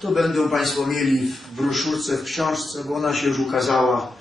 To będą Państwo mieli w broszurce, w książce, bo ona się już ukazała.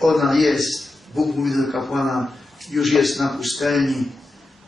Ona jest. Bóg mówi do kapłana, już jest na pustelni.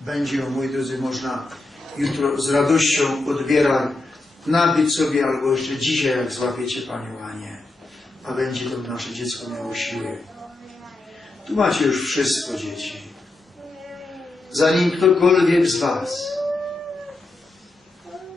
Będzie ją, moi drodzy, można jutro z radością odbierać, nabyć sobie, albo jeszcze dzisiaj, jak złapiecie Panią Anię. A będzie to nasze dziecko miało siłę. Tu macie już wszystko, dzieci. Zanim ktokolwiek z Was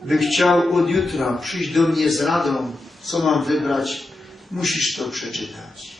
by chciał od jutra przyjść do mnie z radą, co mam wybrać, musisz to przeczytać.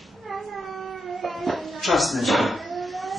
Czasne cię,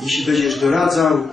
jeśli będziesz doradzał,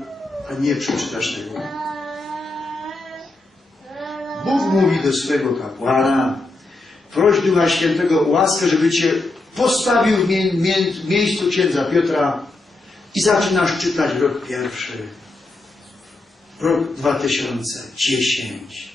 a nie przeczytasz tego. Bóg mówi do swego kapłana, proś Ducha Świętego o łaskę, żeby Cię postawił w mie- mie- miejscu księdza Piotra i zaczynasz czytać rok pierwszy, rok 2010.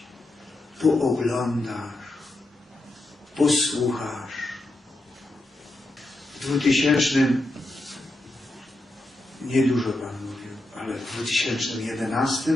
Pooglądasz, posłuchasz. W 2000 niedużo Pan mówił, ale w 2011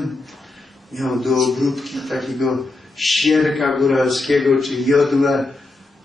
miał do obróbki takiego świerka góralskiego, czy jodłę.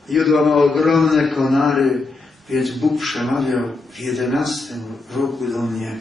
Jodła ma ogromne konary, więc Bóg przemawiał w 11 roku do mnie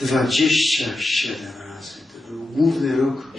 27 razy. To był główny rok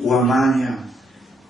łamania,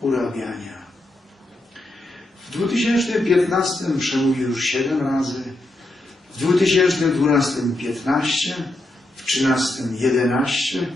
urabiania. W 2015 przemówił już 7 razy, w 2012 15, w 13 11,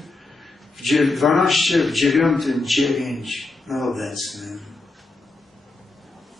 w dzie- 12, w 9 9, na obecnym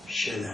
7.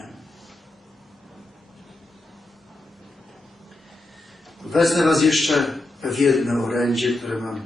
Wezmę Was jeszcze w jedno orędzie, które mam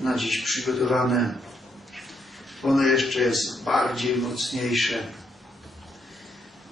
na dziś przygotowane. Ono jeszcze jest bardziej mocniejsze,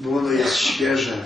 bo ono jest świeże.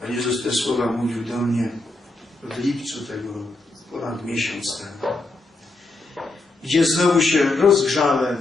Pan Jezus te słowa mówił do mnie w lipcu tego, ponad miesiąc temu, gdzie znowu się rozgrzałem.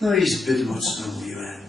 No i zbyt mocno mówiłem.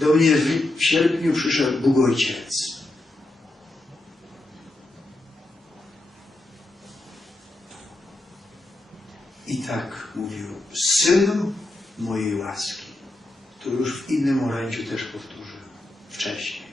Do mnie w, sierpniu przyszedł Bóg Ojciec. I tak mówił, synu mojej łaski. To już w innym orędziu też powtórzył wcześniej.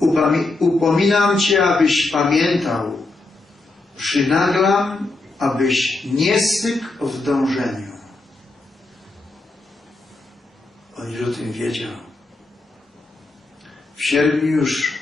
Upami- upominam Cię, abyś pamiętał, przynaglam, abyś nie stykł w dążeniu. On już o tym wiedział. W sierpniu już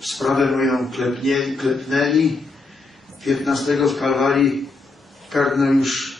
sprawę moją klepnieli, klepnęli. 15 w Kalwarii kardynał już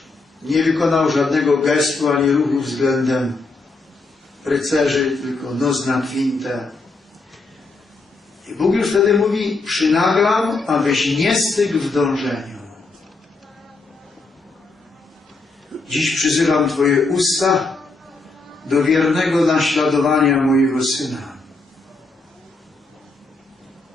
nie wykonał żadnego gestu ani ruchu względem rycerzy, tylko nos na kwintę. I Bóg już wtedy mówi, przynaglam, abyś nie stygł w dążeniu. Dziś przyzywam Twoje usta do wiernego naśladowania mojego Syna.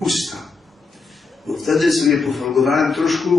Usta. Bo wtedy sobie pofolgowałem troszkę,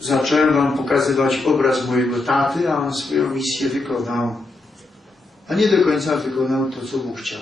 zacząłem Wam pokazywać obraz mojego taty, a on swoją misję wykonał. A nie do końca wykonał to, co Bóg chciał.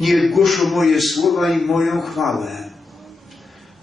Niech głoszą moje słowa i moją chwałę.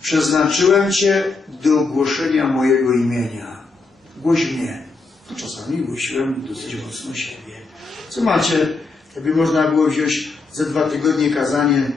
Przeznaczyłem Cię do głoszenia mojego imienia. Głoś mnie. Czasami głosiłem dosyć mocno siebie. Co macie, jakby można było wziąć za dwa tygodnie kazanie,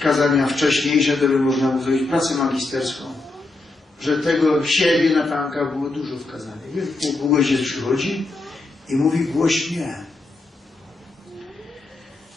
kazania wcześniejsze, to by można było zrobić pracę magisterską. Że tego siebie na tanka było dużo w kazaniu. Wie, Bóg Ojciec przychodzi i mówi głoś mnie.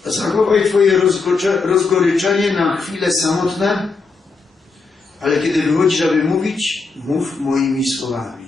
Zachowaj Twoje rozgoryczenie na chwile samotne, ale kiedy wychodzisz, aby mówić, mów moimi słowami.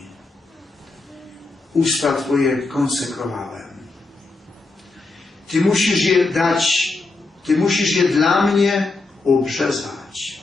Usta Twoje konsekrowałem. Ty musisz je dać, Ty musisz je dla mnie obrzezać.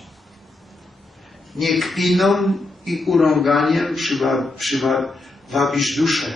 Nie kpiną i urąganiem przywa, przywabisz duszę.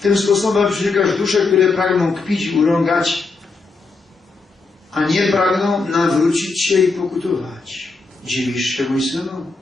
Tym sposobem przyciągasz dusze, które pragną kpić i urągać, a nie pragną nawrócić się i pokutować. Dziwisz się, mój synu,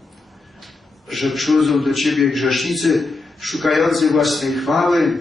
że przychodzą do Ciebie grzesznicy szukający własnej chwały,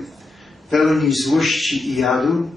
pełni złości i jadu?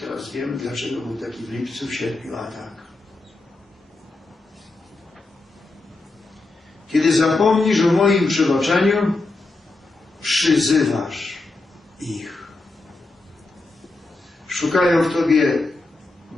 Teraz wiem, dlaczego był taki w lipcu, w sierpniu atak. Kiedy zapomnisz o moim przebaczeniu, przyzywasz ich. Szukają w tobie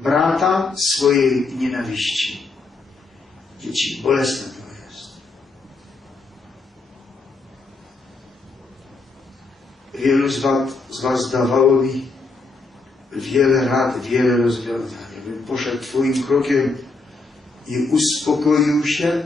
brata swojej nienawiści. Dzieci, bolesne to jest. Wielu z was, z was dawało mi wiele rad, wiele rozwiązań. Jakbym poszedł Twoim krokiem i uspokoił się,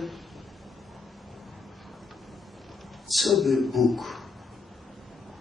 co by Bóg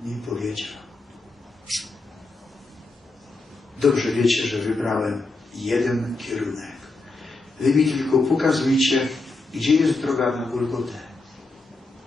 mi powiedział? Dobrze wiecie, że wybrałem jeden kierunek. Wy mi tylko pokazujcie, gdzie jest droga na Golgotę.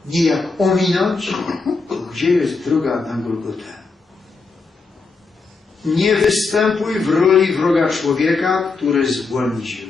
Nie jak ominąć, gdzie jest droga na Golgotę. Nie występuj w roli wroga człowieka, który zbłądził.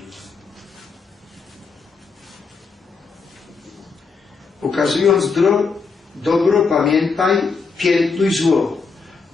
Pokazując dro, dobro, pamiętaj, piętnuj zło,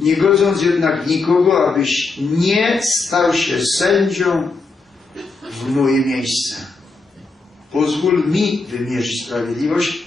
nie godząc jednak nikogo, abyś nie stał się sędzią w moje miejsce. Pozwól mi wymierzyć sprawiedliwość,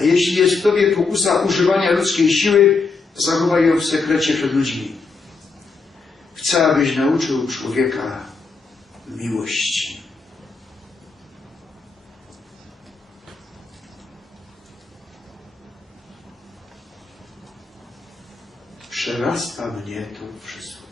a jeśli jest w Tobie pokusa używania ludzkiej siły, zachowaj ją w sekrecie przed ludźmi. Chcę, abyś nauczył człowieka miłości. Przerasta mnie to wszystko.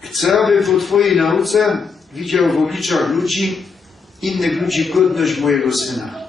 Chcę, aby po Twojej nauce widział w obliczach ludzi, innych ludzi godność mojego Syna.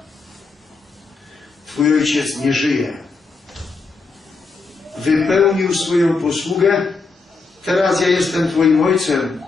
Twój ojciec nie żyje. Wypełnił swoją posługę. Teraz ja jestem Twoim ojcem.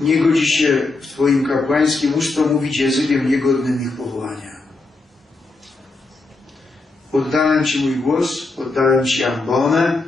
Nie godzi się w Twoim kapłańskim ustom mówić językiem niegodnym ich powołania. Oddałem Ci mój głos, oddałem Ci ambonę,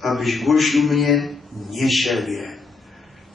abyś głosił mnie, nie siebie.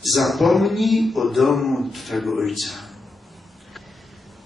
Zapomnij o domu Twego Ojca.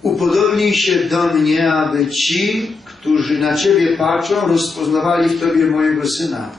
Upodobnij się do mnie, aby ci, którzy na Ciebie patrzą, rozpoznawali w Tobie mojego Syna.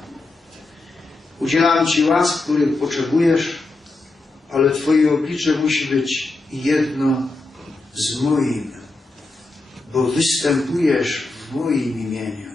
Udzielam Ci łask, których potrzebujesz, ale Twoje oblicze musi być jedno z moim, bo występujesz w moim imieniu.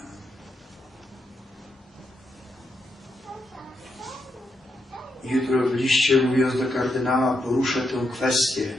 Jutro w liście, mówiąc do kardynała, poruszę tę kwestię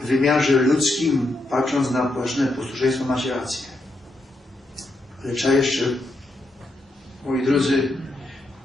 w wymiarze ludzkim, patrząc na płaszne posłuszeństwo, macie rację. Ale trzeba jeszcze, moi drodzy,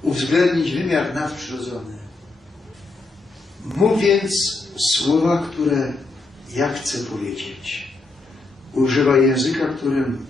uwzględnić wymiar nadprzyrodzony. Mów więc słowa, które ja chcę powiedzieć. Używaj języka, którym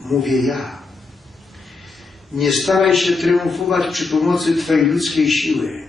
mówię ja. Nie staraj się triumfować przy pomocy Twojej ludzkiej siły.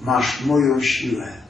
Masz moją siłę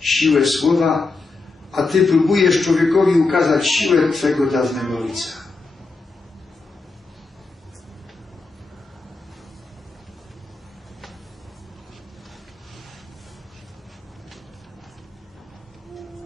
siłę słowa, a Ty próbujesz człowiekowi ukazać siłę Twego dawnego Ojca.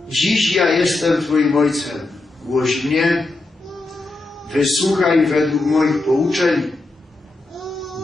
Dziś ja jestem Twoim Ojcem. Głoś mnie, wysłuchaj według moich pouczeń,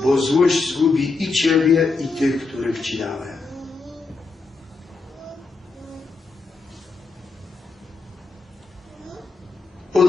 bo złość zgubi i Ciebie, i tych, których Ci dałem.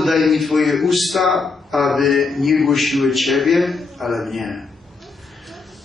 Oddaj mi Twoje usta, aby nie głosiły Ciebie, ale mnie.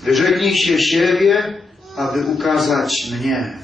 Wyrzeknij się siebie, aby ukazać mnie.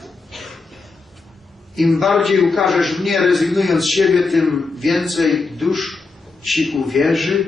Im bardziej ukażesz mnie, rezygnując z siebie, tym więcej dusz Ci uwierzy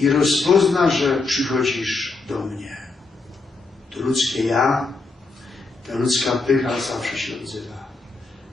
i rozpozna, że przychodzisz do mnie. To ludzkie ja, ta ludzka pycha zawsze się odzywa.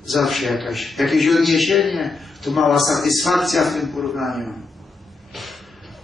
Zawsze jakaś, jakieś odniesienie, to mała satysfakcja w tym porównaniu.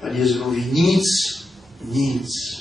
Pan Jezus mówi nic, nic,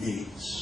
nic.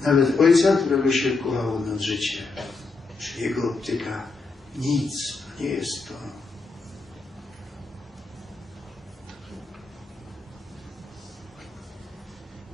Nawet ojca, którego się kochało nad życie, czy jego optyka, nic, to nie jest to.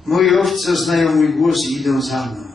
Moje owce znają mój głos i idą za mną.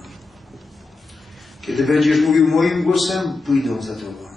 Kiedy będziesz mówił moim głosem, pójdą za tobą.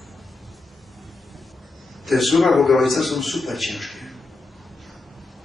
Te słowa Boga Ojca są super ciężkie.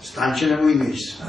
Stańcie na moim miejscu.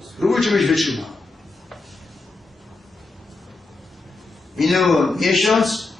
Spróbuj, czy byś wytrzymał. Minęło miesiąc,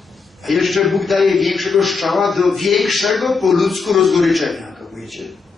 a jeszcze Bóg daje większego strzała do większego po ludzku rozgoryczenia. Kapujecie? Kiedy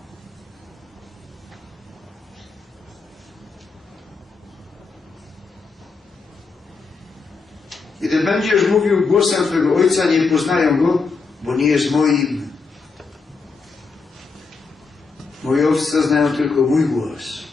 będziesz mówił głosem Twego Ojca, nie poznają Go, bo nie jest moim. Moje owce znają tylko mój głos.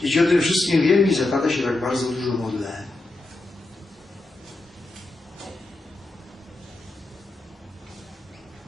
Dzieci o tym wszystkim wiem i zapada się tak bardzo dużo modlę.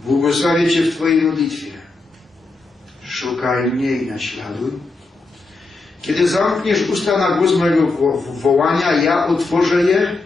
Błogosławię Cię w Twojej modlitwie. Szukaj mnie i naśladuj. Kiedy zamkniesz usta na głos mojego wo- wołania, ja otworzę je.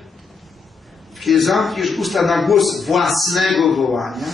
Kiedy zamkniesz usta na głos własnego wołania,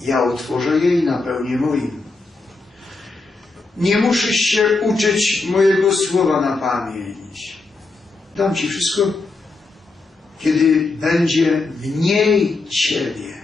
ja otworzę je i napełnię moim. Nie musisz się uczyć mojego słowa na pamięć. Dam Ci wszystko, kiedy będzie mniej Ciebie.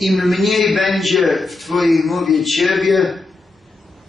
Im mniej będzie w Twojej mowie Ciebie,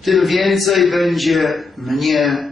tym więcej będzie mnie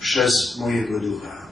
przez mojego ducha.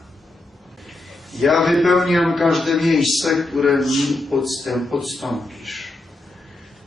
Ja wypełniam każde miejsce, które mi odstęp, odstąpisz.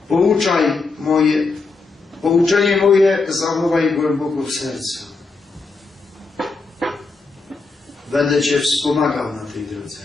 Pouczaj moje, pouczenie moje zachowaj głęboko w sercu. Będę Cię wspomagał na tej drodze.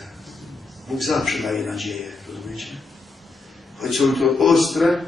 Bóg zawsze daje nadzieję, rozumiecie? Choć są to ostre,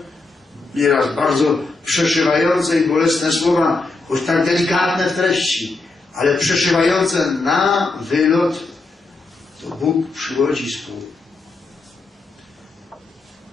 nieraz bardzo przeszywające i bolesne słowa, choć tak delikatne w treści, ale przeszywające na wylot, to Bóg przywodzi spół.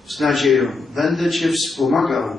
Z nadzieją będę Cię wspomagał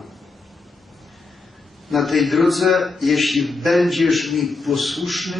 na tej drodze, jeśli będziesz mi posłuszny,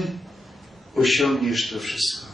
osiągniesz to wszystko.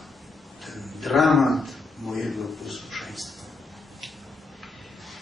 Ten dramat mojego posłuszeństwa.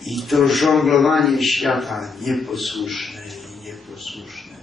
I to żonglowanie świata nieposłuszne i nieposłuszne.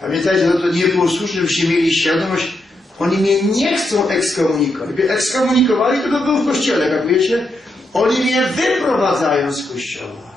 Pamiętajcie, no to nieposłusznym się mieli świadomość, oni mnie nie chcą ekskomunikować. Gdyby ekskomunikowali, to by był w kościele, kapujecie? Oni mnie wyprowadzają z kościoła.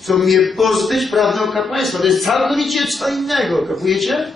Chcą mnie pozbyć prawdą kapłaństwa. To jest całkowicie co innego, kapujecie?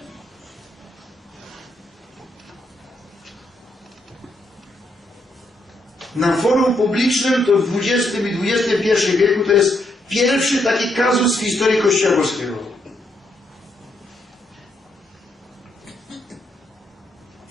Na forum publicznym to w XX i XXI wieku to jest pierwszy taki kazus w historii Kościoła Polskiego.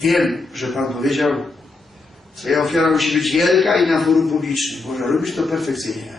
Wiem, że Pan powiedział, Twoja ofiara musi być wielka i na forum publicznym. Można robić to perfekcyjnie.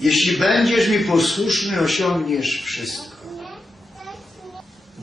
Jeśli będziesz mi posłuszny, osiągniesz wszystko.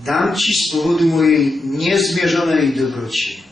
Dam Ci z powodu mojej niezmierzonej dobroci.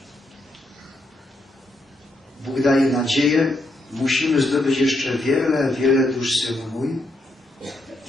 Bóg daje nadzieję. Musimy zdobyć jeszcze wiele, wiele dusz, Synu mój.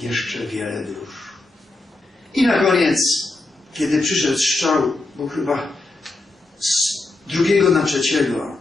Jeszcze wiele dusz. I na koniec, kiedy przyszedł strzał, bo chyba z drugiego na trzeciego,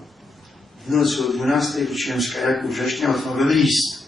w nocy o 12 wróciłem z kajaku września, otworzyłem list.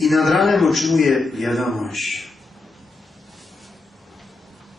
I nad ranem otrzymuję wiadomość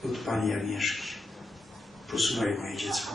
od pani Agnieszki. Posłuchaj moje dziecko.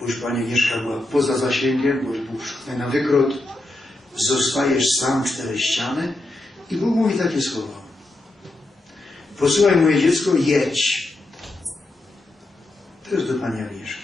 Bo już pani Agnieszka była poza zasięgiem, bo już był na wykrot. Zostajesz sam cztery ściany i Bóg mówi takie słowo. Posłuchaj moje dziecko, jedź. To jest do pani Agnieszki.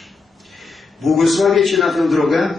Błogosławię Cię na tę drogę,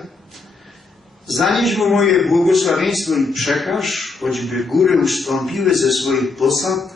Zanieś mu moje błogosławieństwo i przekaż, choćby góry ustąpiły ze swoich posad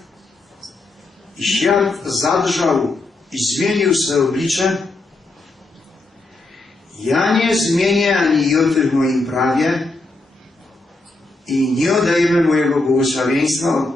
i świat zadrżał i zmienił swe oblicze. Ja nie zmienię ani joty w moim prawie i nie odejmę mojego błogosławieństwa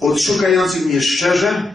od szukających mnie szczerze,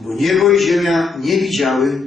bo niebo i ziemia nie widziały,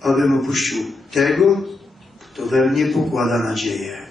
abym opuścił tego, kto we mnie pokłada nadzieję.